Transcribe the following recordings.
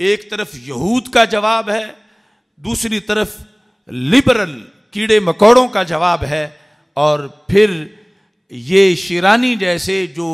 एक तरफ़ यहूद का जवाब है, दूसरी तरफ़ लिबरल कीड़े मकोड़ों का जवाब है, और फिर ये शिरानी जैसे जो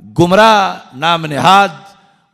गुमराह नाम नहाद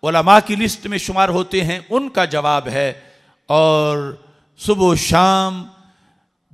ओलमा की लिस्ट में शुमार होते हैं, उनका जवाब है, और सुबह शाम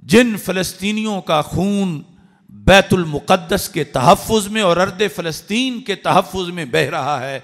जिन फ़लस्तीनियों का खून बैतुल मुक़द्दस के तहफ़ में और अर्द फ़लस्तीन के तहफ़ में बह रहा है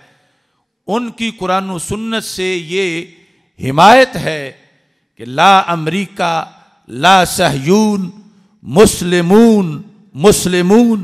उनकी कुरान सुन्नत से ये हिमायत है कि ला अमरीका, ला सहयून, मुस्लिमून मुस्लिमून,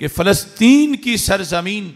कि फ़लस्तीन की सरजमीन,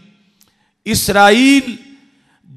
इसराइल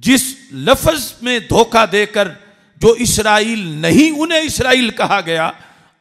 जिस लफ्ज़ में धोखा देकर जो इसराइल नहीं, उन्हें इसराइल कहा गया,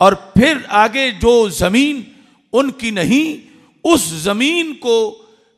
और फिर आगे जो ज़मीन उनकी नहीं, उस ज़मीन को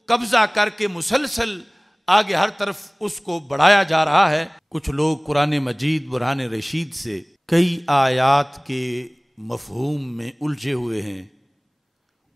कब्ज़ा करके मुसलसल आगे हर तरफ़ उसको बढ़ाया जा रहा है। कुछ लोग कुरान मजीद, बुरहान रशीद से कई आयात के मफहूम में उलझे हुए हैं।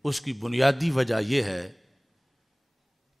उसकी बुनियादी वजह यह है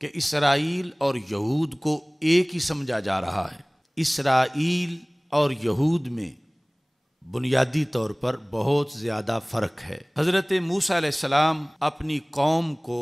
कि इसराइल और यहूद को एक ही समझा जा रहा है। इसराइल और यहूद में बुनियादी तौर पर बहुत ज़्यादा फ़र्क है। हज़रत मूसा सलाम अपनी कौम को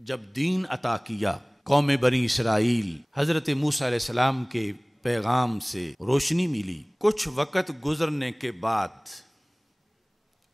जब दीन अता किया कौम बनी इसराइल। हज़रत मूसा सलाम के पैगाम से रोशनी मिली। कुछ वक़्त गुजरने के बाद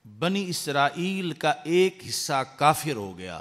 बनी इसराइल का एक हिस्सा काफिर हो गया।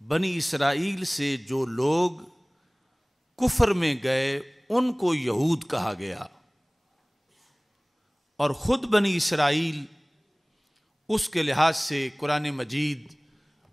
बनी इसराइल से जो लोग कुफर में गए, उनको यहूद कहा गया। और ख़ुद बनी इसराइल उसके लिहाज से कुरान मजीद,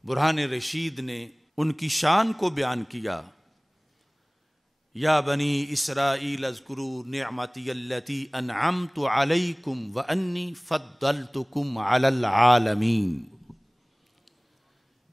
बुरहान रशीद ने उनकी शान को बयान किया। या बनी इसराइल अजकुरु नमती अनम तो अलैकुम व अन्नी फ़ल तुकुम आलमीन।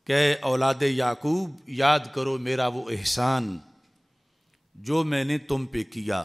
कह औलाद याकूब, याद करो मेरा वो एहसान, जो मैंने तुम पे किया।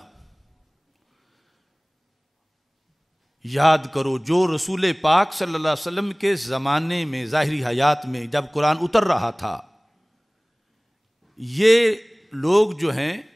याद करो जो रसूल पाक सल्लल्लाहु अलैहि वसल्लम के ज़माने में, ज़ाहरी हयात में, जब कुरान उतर रहा था ये लोग जो हैं,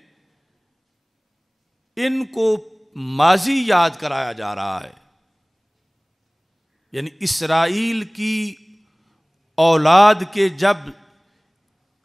इनको माजी याद कराया जा रहा है। यानी इसराइल की औलाद के जब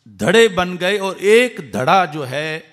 धड़े बन गए और एक धड़ा जो है,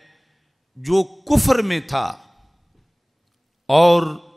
जो कुफर में था और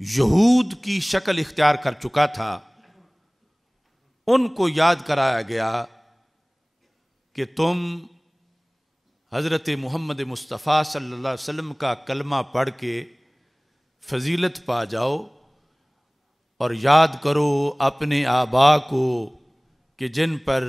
यहूद की शक्ल इख्तियार कर चुका था, उनको याद कराया गया कि तुम हज़रत मोहम्मद मुस्तफ़ा अलैहि वसल्लम का कलमा पढ़ के फजीलत पा जाओ और याद करो अपने आबा को कि जिन पर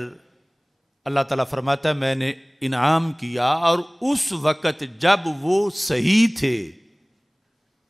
अल्लाह ताला फरमाता है, मैंने इनाम किया और उस वक़्त जब वो सही थे,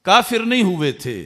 काफिर नहीं हुए थे,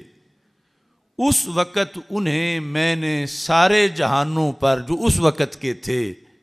उस वक़्त उन्हें मैंने सारे जहानों पर जो उस वक़्त के थे,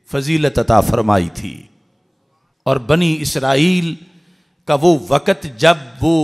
फजीलत अता फरमाई थी। और बनी इसराइल का वो वक़्त जब वो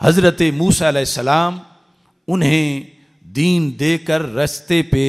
हज़रत मूसा सलाम उन्हें दीन देकर रस्ते पे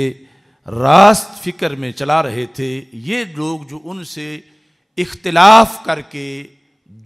रास्त फ़िक्र में चला रहे थे, ये लोग जो उनसे इख्तलाफ करके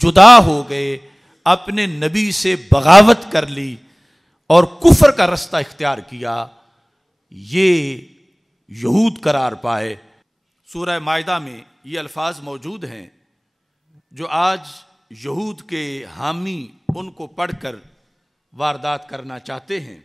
जुदा हो गए, अपने नबी से बगावत कर ली और कुफर का रास्ता इख्तियार किया, ये यहूद करार पाए। सूरह मायदा में ये अल्फाज मौजूद हैं। जो आज यहूद के हामी उनको पढ़कर वारदात करना चाहते हैं,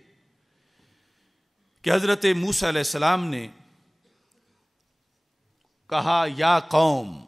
कि हज़रत मूसा ने कहा, या कौम,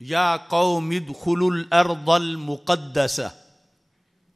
या कौमिद खुलुल अर्दल मुकद्दस,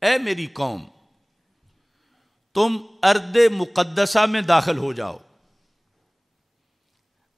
ए मेरी कौम, तुम अर्द मुकद्दसा में दाखिल हो जाओ।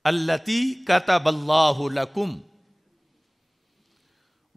अल्लती कतबल्लाकुम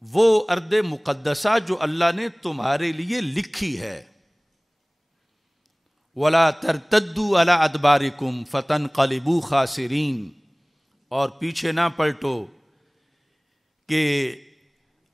वो अर्द मुकदसा जो अल्लाह ने तुम्हारे लिए लिखी है। वला तरतद्दू अला अदबारिकुम फ़तन कलिबू खासरीन। और पीछे ना पलटो कि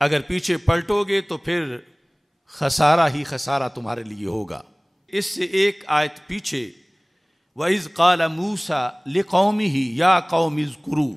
अगर पीछे पलटोगे तो फिर खसारा ही खसारा तुम्हारे लिए होगा। इससे एक आयत पीछे वज़ काला मूसा लिकौमी ही या कौमिज़ कुरू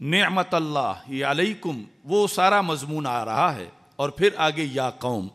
नमत अल्लाह अलैकुम। वो सारा मजमून आ रहा है। और फिर आगे या कौम,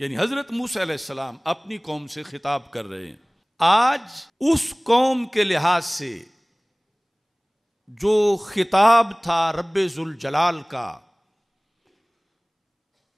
यानी हज़रत मूसम अपनी कौम से खिताब कर रहे हैं। आज उस कौम के लिहाज से जो खिताब था रब जलाल का,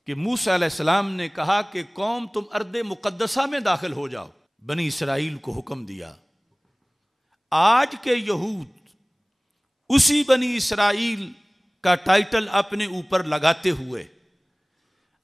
कि मूसा सलाम ने कहा कि कौम तुम अर्द मुकदसा में दाखिल हो जाओ। बनी इसराइल को हुक्म दिया। आज के यहूद, उसी बनी इसराइल का टाइटल अपने ऊपर लगाते हुए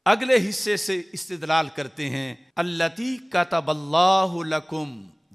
अगले हिस्से से इस्तदलाल करते हैं, अल्लती का तबल्लाकुम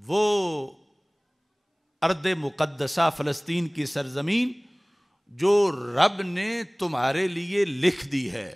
वो अर्द मुकदसा फ़लस्तीन की सरजमीन जो रब ने तुम्हारे लिए लिख दी है।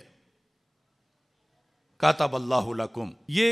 कातब अल्लाकुम ये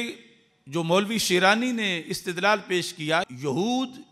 जो मौलवी शेरानी ने इस्तदलाल पेश किया, यहूद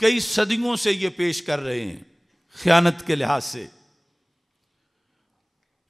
कई सदियों से ये पेश कर रहे हैं, ख़यानत के लिहाज से।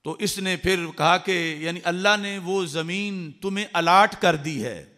तो इसने फिर कहा कि, यानी अल्लाह ने वो ज़मीन तुम्हें अलाट कर दी है।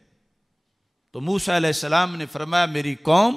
तो मूसा ने फरमाया, मेरी कौम,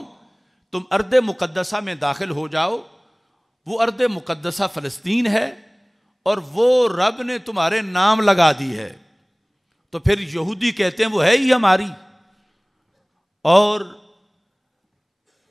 तुम अर्द मुकदसा में दाखिल हो जाओ। वो अर्द मुकदसा फ़लस्तीन है और वो रब ने तुम्हारे नाम लगा दी है। तो फिर यहूदी कहते हैं, वो है ही हमारी। और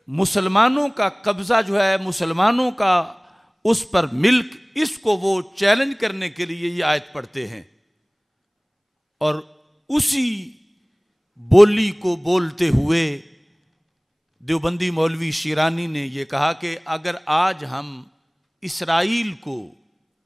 मुसलमानों का कब्जा जो है, मुसलमानों का उस पर मिल्क, इसको वो चैलेंज करने के लिए ये आयत पढ़ते हैं। और उसी बोली को बोलते हुए देवबंदी मौलवी शिरानी ने यह कहा कि अगर आज हम इसराइल को,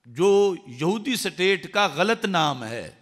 जो यहूदी स्टेट का गलत नाम है,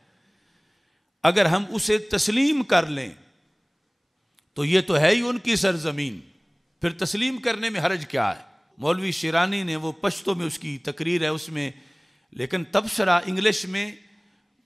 अगर हम उसे तस्लीम कर लें तो ये तो है ही उनकी सरजमीन। फिर तस्लीम करने में हरज क्या है? मौलवी शिरानी ने वो पश्तों में उसकी तकरीर है उसमें, लेकिन तबसरा इंग्लिश में,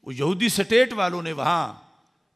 वो यहूदी स्टेट वालों ने वहाँ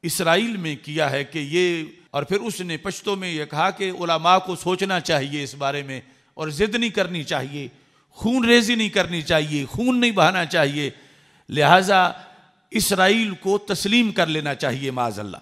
इसराइल में किया है कि ये, और फिर उसने पश्तों में यह कहा कि उलमा को सोचना चाहिए इस बारे में, और ज़िद नहीं करनी चाहिए, खून रेजी नहीं करनी चाहिए, खून नहीं बहाना चाहिए, लिहाजा इसराइल को तस्लीम कर लेना चाहिए माजल्ला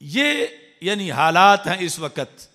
ये यानी हालात हैं इस वक्त।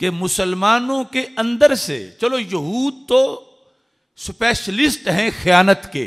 कि मुसलमानों के अंदर से, चलो यहूद तो स्पेशलिस्ट हैं ख़यानत के,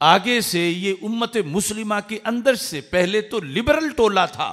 आगे से ये उम्मत मुस्लिमा के अंदर से, पहले तो लिबरल टोला था।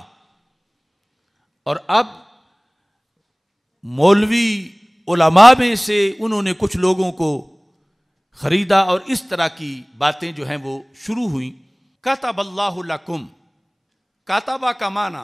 और अब मौलवी उलमा में से उन्होंने कुछ लोगों को खरीदा और इस तरह की बातें जो हैं वो शुरू हुई। कातब अल्लाकुम कातबा का माना,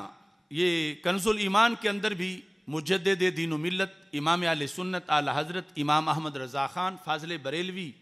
ये कंजुल ईमान के अंदर भी मुजद दीन मिलत इमाम आल सुन्नत, आला हज़रत, इमाम अहमद रज़ा ख़ान, फाजल बरेलवी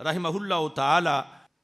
रहमहुल्ला ताला,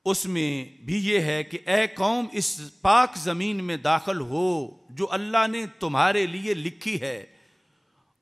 उसमें भी ये है कि ए कौम इस पाक ज़मीन में दाखिल हो, जो अल्लाह ने तुम्हारे लिए लिखी है,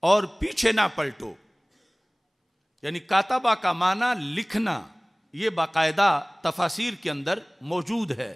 और पीछे ना पलटो। यानी काताबा का माना लिखना, ये बाकायदा तफासिर के अंदर मौजूद है।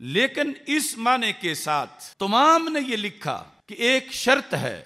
लेकिन इस माने के साथ तमाम ने यह लिखा कि एक शर्त है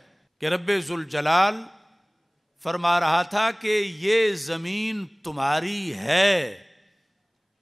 कि रब्बे जुल जलाल फरमा रहा था कि ये ज़मीन तुम्हारी है,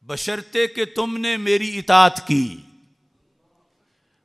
बशर्ते कि तुमने मेरी इतात की।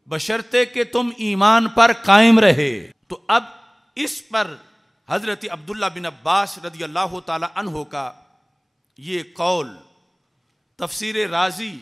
बशर्ते कि तुम ईमान पर कायम रहे। तो अब इस पर हज़रत अब्दुल्ला बिन अब्बास रदी अल्लाह तहो का ये कौल तफसीर राज़ी,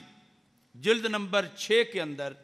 जल्द नंबर छः के अंदर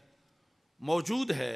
मौजूद है।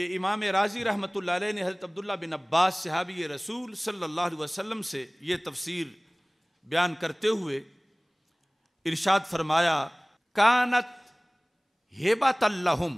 कि इमाम राज़ी रहमत ने हज़रत अब्दुल्ला बिन अब्बास, सहाबी रसूल अलैहि वसल्लम से ये तफसीर बयान करते हुए इरशाद फरमाया, कानत हेबा तल्लहुम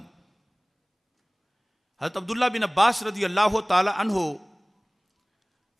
हज़रत अब्दुल्ला बिन अब्बास रदी अल्लाह तहो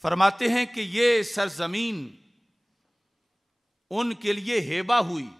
फरमाते हैं कि ये सरजमीन उनके लिए हेबा हुई।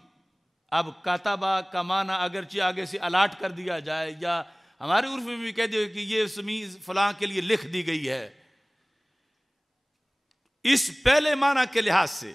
अब काताबा का माना अगरचे आगे से अलाट कर दिया जाए या हमारे उर्फ़ में भी कह दिया कि ये ज़मीन फलां के लिए लिख दी गई है। इस पहले माना के लिहाज से,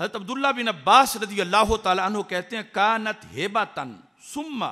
हज़रत अब्दुल्ला बिन अब्बास रज़ी अल्लाह तु कहते हैं, कानत हेबा तन सुम्मा।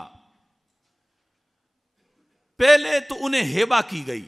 पहले तो उन्हें हेबा की गई।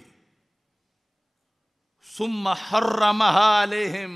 सुम्मा हर्रमहालेहिम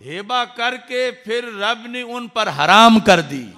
हेबा करके फिर रब ने उन पर हराम कर दी।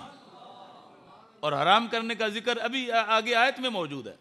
और हराम करने का ज़िक्र अभी आगे आयत में मौजूद है।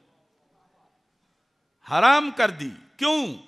हराम कर दी। क्यों?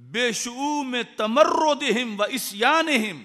बेशू में तमर्रोदहिम व इसयानहिम।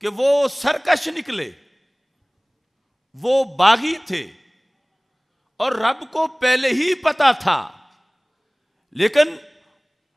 कि वो सरकश निकले। वो बागी थे। और रब को पहले ही पता था। लेकिन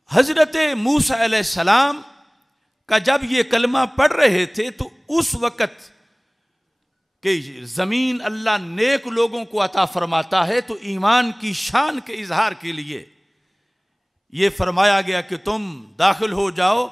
हज़रत मूसा सलाम का जब ये कलमा पढ़ रहे थे तो उस वक़्त कि ज़मीन अल्लाह नेक लोगों को अता फरमाता है तो ईमान की शान के इजहार के लिए ये फरमाया गया कि तुम दाखिल हो जाओ।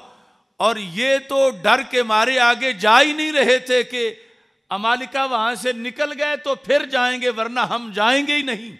और ये तो डर के मारे आगे जा ही नहीं रहे थे कि अमालिका वहाँ से निकल गए तो फिर जाएँगे, वरना हम जाएँगे ही नहीं।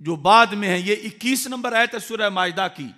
जो बाद में है, ये 21 नंबर आयत सुरह माजदा की।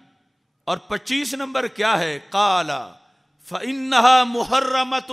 और 25 नंबर क्या है? काला फ़िन्हा मुहर्रमत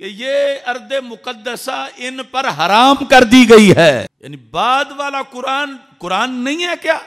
कि ये अर्द मुकदसा इन पर हराम कर दी गई है। यानी बाद वाला कुरान कुरान नहीं है क्या?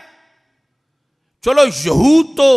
चलो यहूद तो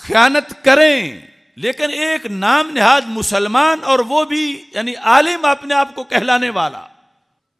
ख्यानत करें, लेकिन एक नाम निहाज मुसलमान और वो भी, यानी आलिम अपने आप को कहलाने वाला,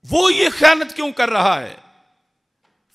वो ये ख्यानत क्यों कर रहा है?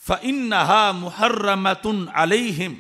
फ़िन्हा मुहर्रमतुन अलहिम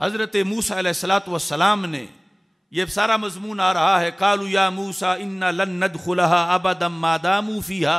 हज़रत मूसा सलाम ने यह सारा मजमून आ रहा है कालू या मूसा इन्ना लन्नद खुलहा अबदम मादामू फीहा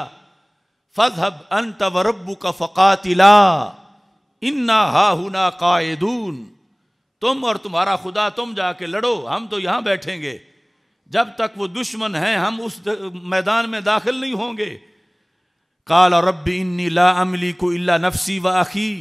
फजहब अंत वरब्बु का फ़कातिला इन्ना हाहुना कायदून तुम और तुम्हारा खुदा तुम जाके लड़ो हम तो यहाँ बैठेंगे जब तक वो दुश्मन हैं हम उस मैदान में दाखिल नहीं होंगे काल और रब्बी इन्नी ला अमली को इल्ला नफसी व आखी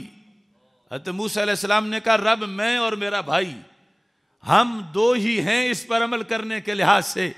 हत मूसम ने कहा, रब, मैं और मेरा भाई, हम दो ही हैं इस पर अमल करने के लिहाज से।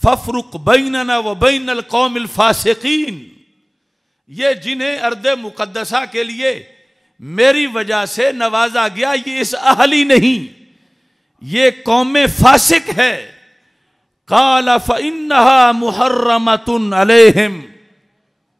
फफरुक बैनना व बैन कौमिल फासिकीन। ये जिन्हें अर्द मुकदसा के लिए मेरी वजह से नवाजा गया, ये इस अहली नहीं, ये कौम फासिक है। काला फ़िन्हा मुहर्रमतुन अलैहिम।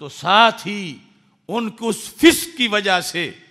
तो साथ ही उनकी उस फिस की वजह से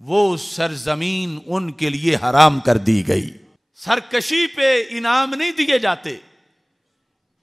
वो सरजमीन उनके लिए हराम कर दी गई। सरकशी पे इनाम नहीं दिए जाते।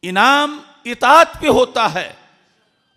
इनाम इतात पे होता है।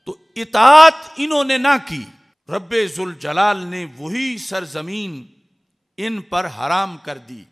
तो इतात इन्होंने ना की। रब्बे जुल जलाल ने वही सरजमीन इन पर हराम कर दी।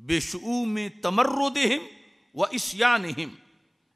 बेशू में तमर्रुदहिम व इसयानहिम।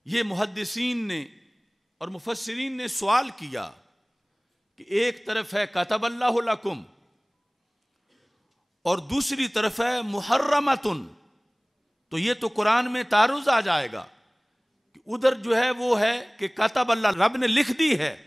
ये मुहदसिन ने और मुफसरीन ने सवाल किया कि एक तरफ़ है कतब अल्लाह और दूसरी तरफ़ है मुहर्रमतुन। तो ये तो कुरान में तारुज आ जाएगा कि उधर जो है वो है कि कतब अल्लाह रब ने लिख दी है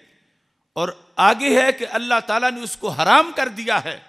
और आगे है कि अल्लाह ताला ने उसको हराम कर दिया है।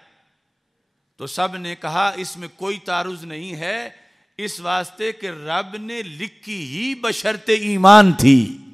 तो सबने कहा, इसमें कोई तारुज नहीं है। इस वास्ते कि रब ने लिखी ही बशरते ईमान थी।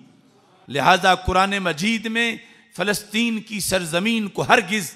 लिहाजा कुरान मजीद में फलस्तीन की सरजमीन को हरगिज़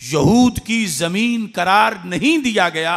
यहूद की ज़मीन करार नहीं दिया गया,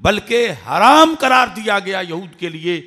बल्कि हराम करार दिया गया यहूद के लिए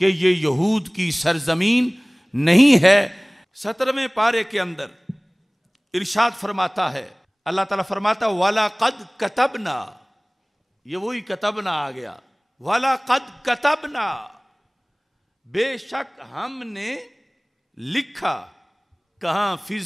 कि ये यहूद की सरजमीन नहीं है। सत्रहवें पारे के अंदर इरशाद फरमाता है, अल्लाह ताला फरमाता, वाला कद कतबना। ये वही कतबना आ गया। वाला कद कतबना। बेशक हमने लिखा, कहा फिज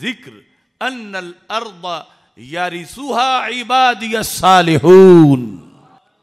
ज़िक्र, अन्नल अर्दा यारिसुहा इबादिया सालिहून.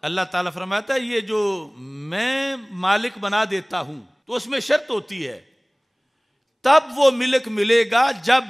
अल्लाह ताला फरमाता है, ये जो मैं मालिक बना देता हूँ तो उसमें शर्त होती है, तब वो मिलक मिलेगा जब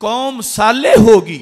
कौम साले होगी।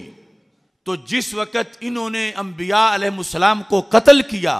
तो जिस वक़्त इन्होंने अंबिया अलैहिस्सलाम को कत्ल किया,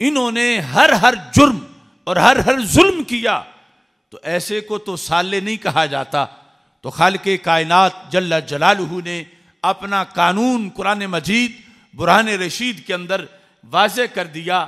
इन्होंने हर हर जुर्म और हर हर जुल्म किया तो ऐसे को तो साले नहीं कहा जाता। तो खाल के कायनात जल्ला जलालहू ने अपना कानून कुरान मजीद, बुरहान रशीद के अंदर वाज कर दिया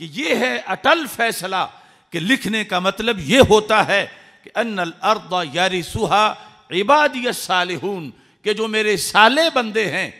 कि ये है अटल फैसला कि लिखने का मतलब ये होता है कि अनल अर्दा यारी सुहा इबादी सालहून, के जो मेरे साले बंदे हैं,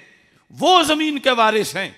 वो ज़मीन के वारिस हैं।